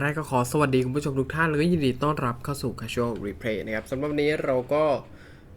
แรกก็ขอสวัสดีคุณผู้ชมทุกท่านแล้วก็ยินดีต้อนรับเข้าสู่ Casual Replay นะครับสำหรับวันนี้เราก็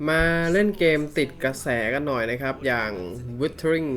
มาเล่นเกมติดกระแสกันหน่อยนะครับ อย่าง Wuthering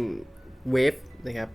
Wave นะครับ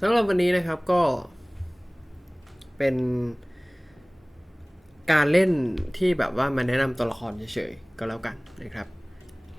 สำหรับวันนี้นะครับก็เป็นการเล่นที่แบบว่ามาแนะนำตัวละครเฉยๆก็แล้วกันนะครับ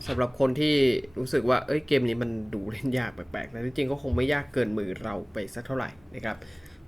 สำหรับคนที่รู้สึกว่าเอ้ยเกมนี้มันดูเล่นยากแปลกๆแต่จริงๆก็คงไม่ยากเกินมือเราไปสักเท่าไหร่นะครับ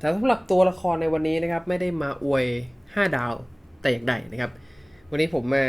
แต่สำหรับตัวละครในวันนี้นะครับไม่ได้มาอวย 5 ดาวแต่อย่างใดนะครับ วันนี้ผมมา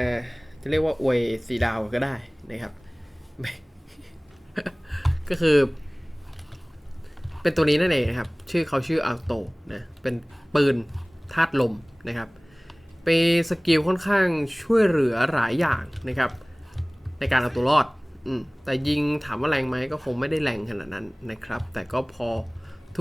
จะเรียกว่าอวย4ดาวก็ได้นะครับ ก็คือ เป็นตัวนี้นั่นเองนะครับ ชื่อเขาชื่ออัลโตนะเป็นปืนธาตุลมนะครับเป็นสกิลค่อนข้างช่วยเหลือหลายอย่างนะครับ ในการเอาตัวรอดอืมแต่ยิงถามว่าแรงไหมก็คงไม่ได้แรงขนาดนั้นนะครับ แต่ก็พอ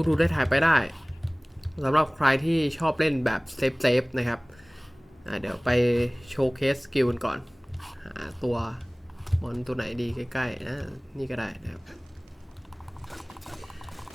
ทุกๆได้ถ่ายไปได้ สำหรับใครที่ชอบเล่นแบบเซฟเซฟนะครับเดี๋ยวไปโชว์เคสสกิลกันก่อน หาตัวมอนตัวไหนดีใกล้ๆนะนี่ก็ได้นะครับ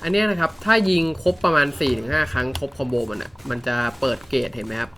อันนี้นะครับถ้ายิงครบประมาณ 4-5 ครั้งครบคอมโบมันอะมันจะเปิดเกตเห็นไหมครับ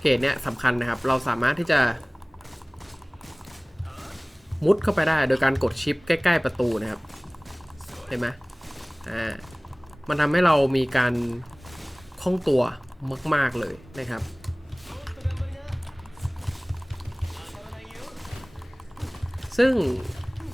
เกตเนี้ยสำคัญนะครับ เราสามารถที่จะ มุดเข้าไปได้โดยการกดชิปใกล้ ๆ ประตูนะครับ เห็นไหมอ่า มันทำให้เรามีการคล่องตัวมาก ๆ เลยนะครับ ซึ่ง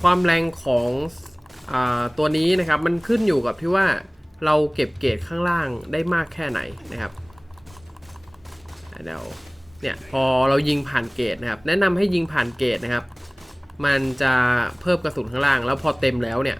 ความแรงของอตัวนี้นะครับมันขึ้นอยู่กับที่ว่าเราเก็บเกรดข้างล่างได้มากแค่ไหนนะครับเดี๋ยวเนี่ยพอเรายิงผ่านเกรดนะครับ แนะนำให้ยิงผ่านเกรดนะครับ มันจะเพิ่มกระสุนข้างล่าง แล้วพอเต็มแล้วเนี่ย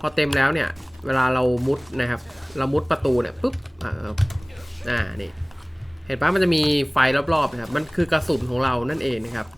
พอเต็มแล้วเนี่ย เวลาเรามุดนะครับ เรามุดประตูเนี่ยปุ๊บอ่าอ่านี่เห็นปะมันจะมีไฟรอบๆนะครับมันคือกระสุนของเรานั่นเองนะครับ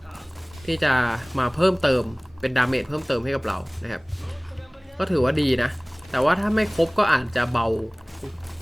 ที่จะมาเพิ่มเติมเป็นดาเมจเพิ่มเติมให้กับเรานะครับ ก็ถือว่าดีนะ แต่ว่าถ้าไม่ครบก็อาจจะเบา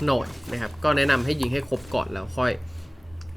หน่อยนะครับ ก็แนะนำให้ยิงให้ครบก่อนแล้วค่อย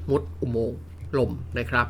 มุดอุโมงค์ลมนะครับ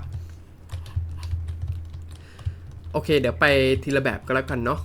โอเค เดี๋ยวไปทีละแบบก็แล้วกันเนาะ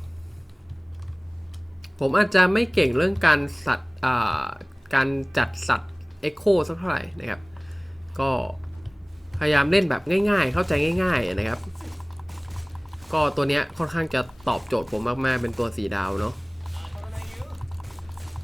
ผมอาจจะไม่เก่งเรื่องการสัตว์การจัดสัตว์ Echo สักเท่าไหร่นะครับ ก็พยายามเล่นแบบง่ายๆ เข้าใจง่าย ๆ นะครับ ก็ตัวเนี้ยค่อนข้างจะตอบโจทย์ผมมากๆ เป็นตัว4ดาวเนาะ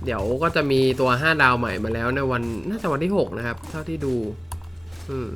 เดี๋ยวก็จะมีตัว 5 ดาวใหม่มาแล้วในวันน่าจะวันที่ 6 นะครับ เท่าที่ดู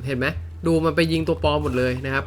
เห็นไหม ดูมันไปยิงตัวปลอมหมดเลยนะครับ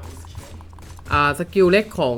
สกิลเล็กของ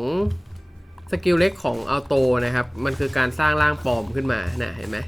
สกิลเล็กของอัลโตนะครับ มันคือการสร้างร่างปลอมขึ้นมานะเห็นไหม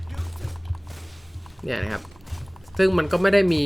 เนี่ยนะครับ ซึ่งมันก็ไม่ได้มี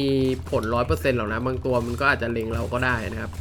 ผลร้อยเปอร์เซ็นต์หรอกนะ บางตัวมันก็อาจจะเล็งเราก็ได้นะครับ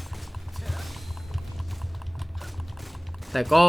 แต่ก็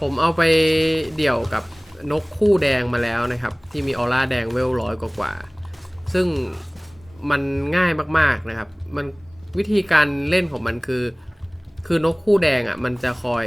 ผมเอาไปเดี่ยวกับนกคู่แดงมาแล้วนะครับ ที่มีออร่าแดงเวลร้อยกว่าๆซึ่งมันง่ายมากๆนะครับ มันวิธีการเล่นของมันคือ คือนกคู่แดงอะมันจะคอย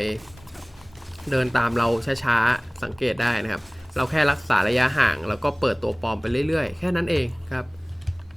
เดินตามเราช้าๆสังเกตได้นะครับ เราแค่รักษาระยะห่าง แล้วก็เปิดตัวปลอมไปเรื่อยๆ แค่นั้นเองครับ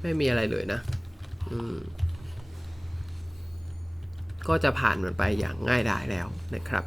ไม่มีอะไรเลยนะอืมก็จะผ่านมันไปอย่างง่ายดายแล้วนะครับ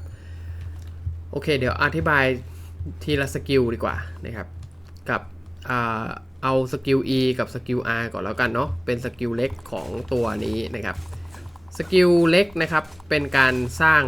โอเค เดี๋ยวอธิบายทีละสกิลดีกว่านะครับ กับเอาสกิล E กับสกิล R ก่อนแล้วกันเนาะเป็นสกิลเล็กของตัวนี้นะครับ สกิลเล็กนะครับ เป็นการสร้าง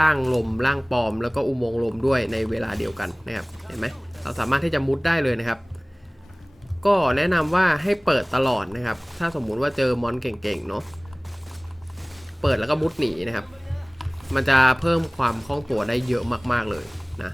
ร่างลมร่างปลอม แล้วก็อุโมงค์ลมด้วยในเวลาเดียวกันนะครับ เห็นไหมเราสามารถที่จะมุดได้เลยนะครับ ก็แนะนำว่าให้เปิดตลอดนะครับ ถ้าสมมุติว่าเจอมอนเก่งๆเนาะ เปิดแล้วก็มุดหนีนะครับ มันจะเพิ่มความคล่องตัวได้เยอะมากๆเลยนะ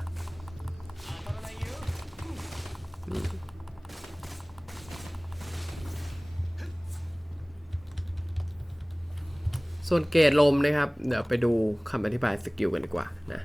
ส่วนเกรดลมนะครับ เดี๋ยวไปดูคำอธิบายสกิลกันดีกว่านะ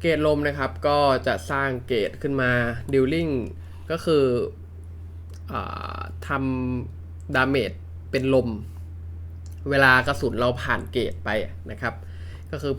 เกรดลมนะครับก็จะสร้างเกรดขึ้นมาดิลลิ่งก็คืออทำดาเมจเป็นลม เวลากระสุนเราผ่านเกรดไปนะครับ ก็คือ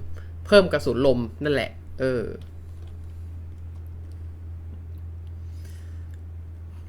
เพิ่มกระสุนลมนั่นแหละ เออ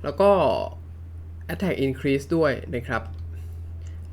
แล้วก็ attack increase ด้วยนะครับ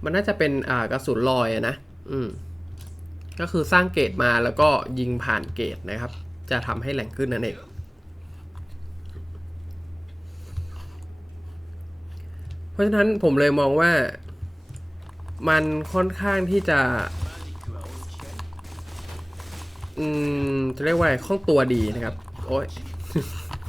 มันน่าจะเป็นกระสุนลอยนะ อืม ก็คือสร้างเกตมาแล้วก็ยิงผ่านเกตนะครับ จะทำให้แหล่งขึ้นนั่นเองเพราะฉะนั้นผมเลยมองว่า มันค่อนข้างที่จะ อืม จะเรียกว่าคล่องตัวดีนะครับ โอ้ย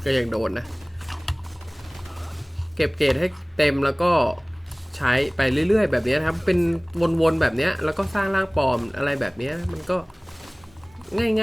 ก็ยังโดนนะ เก็บเกตให้เต็มแล้วก็ ใช้ไปเรื่อย ๆ แบบนี้นะครับ เป็นวนๆแบบนี้แล้วก็สร้างร่างปลอมอะไรแบบนี้มันก็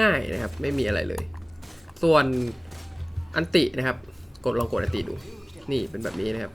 ง่ายๆนะครับ ไม่มีอะไรเลย ส่วนอันตินะครับ กดลองกดอันติดู นี่เป็นแบบนี้นะครับ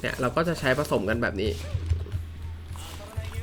เนี่ยเราก็จะใช้ผสมกันแบบนี้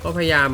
ก็พยายาม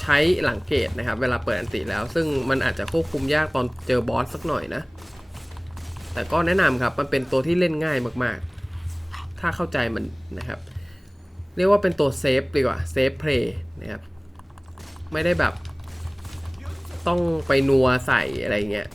ใช้หลังเกตนะครับ เวลาเปิดอันติแล้ว ซึ่งมันอาจจะควบคุมยากตอนเจอบอสสักหน่อยนะ แต่ก็แนะนำครับมันเป็นตัวที่เล่นง่ายมากๆ ถ้าเข้าใจมันนะครับ เรียกว่าเป็นตัวเซฟดีกว่าเซฟเพลย์นะครับไม่ได้แบบต้องไปนัวใส่อะไรเงี้ย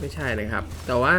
ไม่ใช่นะครับ แต่ว่า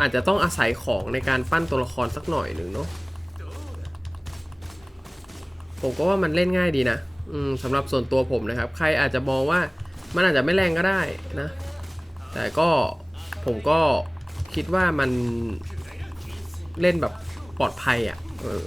อาจจะต้องอาศัยของในการปั้นตัวละครสักหน่อยหนึ่งเนาะผมก็ว่ามันเล่นง่ายดีนะอืมสำหรับส่วนตัวผมนะครับ ใครอาจจะมองว่ามันอาจจะไม่แรงก็ได้นะ แต่ก็ ผมก็คิดว่ามันเล่นแบบปลอดภัยอะ่ะเออ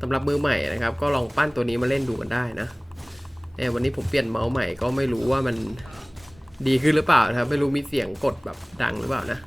สำหรับมือใหม่นะครับ ก็ลองปั้นตัวนี้มาเล่นดูกันได้นะเออวันนี้ผมเปลี่ยนเมาส์ใหม่ก็ไม่รู้ว่ามันดีขึ้นหรือเปล่านะครับ ไม่รู้มีเสียงกดแบบดังหรือเปล่านะ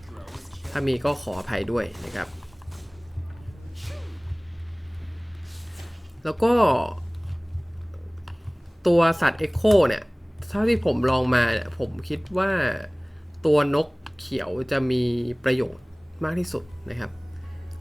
ถ้ามีก็ขออภัยด้วยนะครับ แล้วก็ตัวสัตว์เอ็กโคเนี่ย เท่าที่ผมลองมาเนี่ยผมคิดว่าตัวนก เขียวจะมีประโยชน์มากที่สุดนะครับ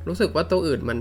รู้สึกว่าตัวอื่นมัน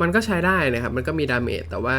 มันก็ใช้ได้นะครับ มันก็มีดาเมจแต่ว่า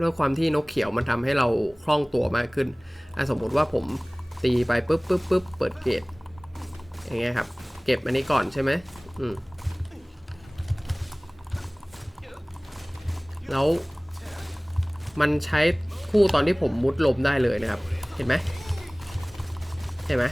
ด้วยความที่นกเขียวมันทำให้เราคล่องตัวมากขึ้นอสมมติว่าผมตีไปปุ๊บปุ๊บปุ๊บเปิดเกตอย่างเงี้ยครับ เก็บอันนี้ก่อนใช่ไหมอืมแล้วมันใช้คู่ตอนที่ผมมุดลมได้เลยนะครับ เห็นไหม เห็นไหม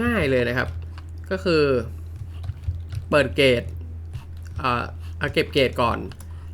ง่ายเลยนะครับ ก็คือ เปิดเกตอ่าเอาเก็บเกตก่อน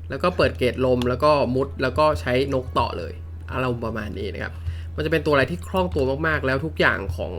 แล้วก็เปิดเกตลมแล้วก็มุดแล้วก็ใช้นกต่อเลยอารมณ์ประมาณนี้นะครับ มันจะเป็นตัวอะไรที่คล่องตัวมากๆ แล้วทุกอย่างของ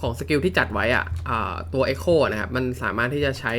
ของสกิลที่จัดไว้อะอ่าตัว Echo นะครับ มันสามารถที่จะใช้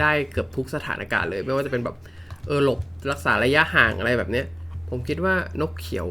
ได้เกือบทุกสถานการณ์เลย ไม่ว่าจะเป็นแบบ เออหลบรักษาระยะห่างอะไรแบบเนี้ย ผมคิดว่านกเขียว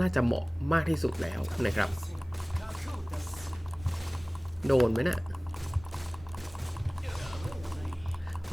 น่าจะเหมาะมากที่สุดแล้วนะครับ โดนไหมนะ่ะ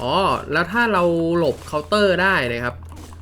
อ๋อ แล้วถ้าเราหลบเคาน์เตอร์ได้นะครับ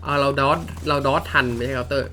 เอาเราดอทเราดอททันไม่ใช่เคาน์เตอร์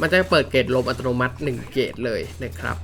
มันจะเปิดเกตลมอัตโนมัติ 1 เกตเลยนะครับ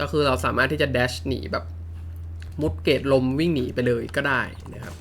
ก็คือเราสามารถที่จะแดชหนีแบบมุดเกตลมวิ่งหนีไปเลยก็ได้นะครับ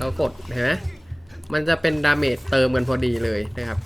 เรากดเห็นไหมมันจะเป็นดาเมจเติมกันพอดีเลยนะครับ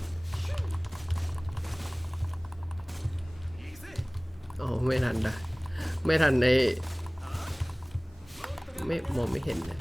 โอ๋อไม่ทันได้ไม่ทันในไม่มองไม่เห็นนะ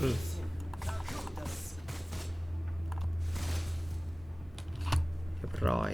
อืมเรียบร้อย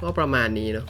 ก็ประมาณนี้เนาะ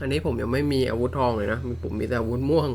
อันนี้ผมยังไม่มีอาวุธทองเลยนะมีผมมีแต่อาวุธม่วง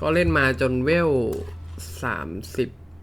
ก็เล่นมาจนเวล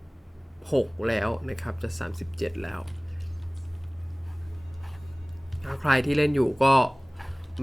36 แล้วนะครับ จะ 37 แล้ว ถ้าใครที่เล่นอยู่ก็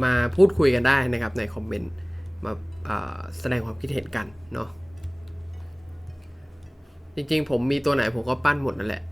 มาพูดคุยกันได้นะครับในคอมเมนต์มาาแสดงความคิดเห็นกันเนาะ จริงๆ ผมมีตัวไหนผมก็ปั้นหมดนั่นแหละ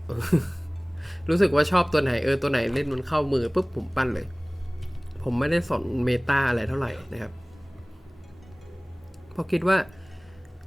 รู้สึกว่าชอบตัวไหนเออตัวไหนเล่นมันเข้ามือปุ๊บผมปั้นเลย ผมไม่ได้สนเมตาอะไรเท่าไหร่นะครับเพราะคิดว่า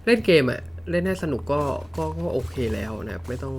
เล่นเกมอะเล่นให้สนุกก็ก็ก็โอเคแล้วนะครับไม่ต้อง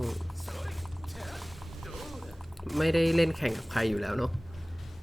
ไม่ได้เล่นแข่งกับใครอยู่แล้วเนาะ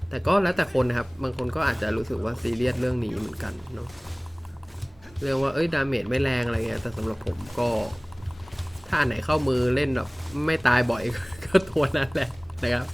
แต่ก็แล้วแต่คนนะครับ บางคนก็อาจจะรู้สึกว่าซีเรียสเรื่องนี้เหมือนกันเนาะเรื่องว่าเอ้ยดาเมจไม่แรงอะไรเงี้ยแต่สำหรับผมก็ ถ้าอันไหนเข้ามือเล่นแบบไม่ตายบ่อยก็ตัวนั้นแหละนะครับ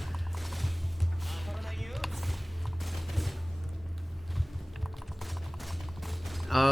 เอา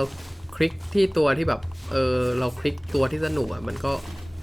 คลิกที่ตัวที่แบบ เออเราคลิกตัวที่สนุกอะมันก็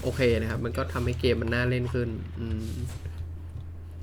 โอเคนะครับ มันก็ทำให้เกมมันน่าเล่นขึ้น อืม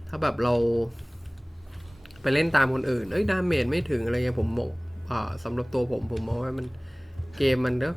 ถ้าแบบเรา ไปเล่นตามคนอื่น เอ้ยดาเมจไม่ถึงอะไรเงี้ยผมมองอ่าสำหรับตัวผมผมมองว่ามันเกมมันก็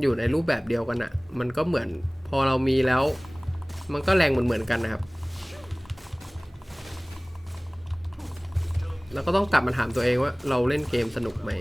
อยู่ในรูปแบบเดียวกันอะมันก็เหมือนพอเรามีแล้ว มันก็แรงเหมือนเหมือนๆกันนะครับ แล้วก็ต้องกลับมาถามตัวเองว่าเราเล่นเกมสนุกไหม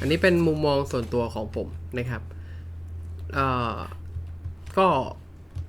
อันนี้เป็นมุมมองส่วนตัวของผมนะครับเอ่อก็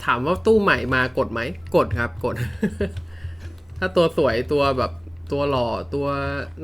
ถามว่าตู้ใหม่มากดไหม กดครับกด ถ้าตัวสวยตัวแบบตัวหล่อตัว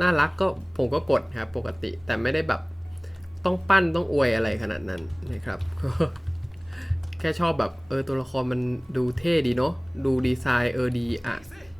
น่ารักก็ผมก็กดครับ ปกติแต่ไม่ได้แบบต้องปั้นต้องอวยอะไรขนาดนั้นนะครับก็แค่ชอบแบบเออตัวละครมันดูเท่ดีเนาะดูดีไซน์เออดีอะ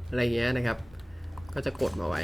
อะไรเงี้ยนะครับ ก็จะกดมาไว้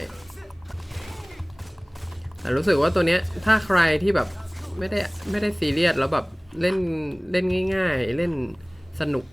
แต่รู้สึกว่าตัวเนี้ยถ้าใครที่แบบไม่ได้ไม่ได้ซีเรียสแล้วแบบเล่นเล่นง่าย ๆ เล่นสนุก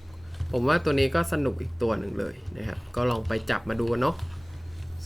ผมว่าตัวนี้ก็สนุกอีกตัวหนึ่งเลยนะครับ ก็ลองไปจับมาดูกันเนาะ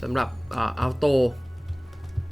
สำหรับอัลโต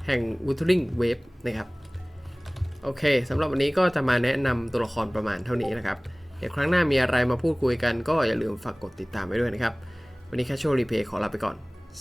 แห่ง w u t h e r i n g Wave นะครับ โอเคสำหรับวันนี้ก็จะมาแนะนำตัวละครประมาณเท่านี้นะครับ เดี๋ยวครั้งหน้ามีอะไรมาพูดคุยกันก็อย่าลืมฝากกดติดตามไว้ด้วยนะครับ วันนี้แค่โชว์รีเพย์ขอลาไปก่อน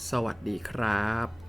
สวัสดีครับ